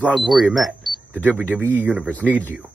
Vlog Warrior Matt. The WWE Universe needs you.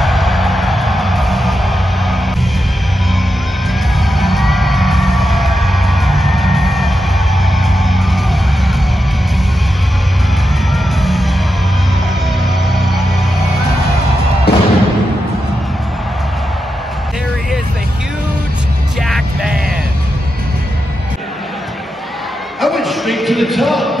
I went straight to the top,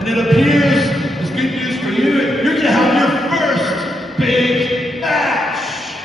and it appears as good news for you. You're gonna have your first big match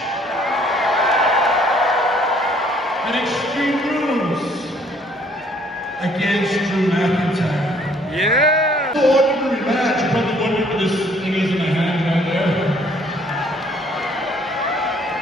at Extreme Rules against Drew McIntyre. Yeah! The ordinary match. You're probably wondering what this thing is in my hand right there.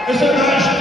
It's a match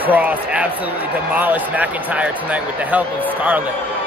Kross absolutely demolished McIntyre tonight with the help of Scarlett.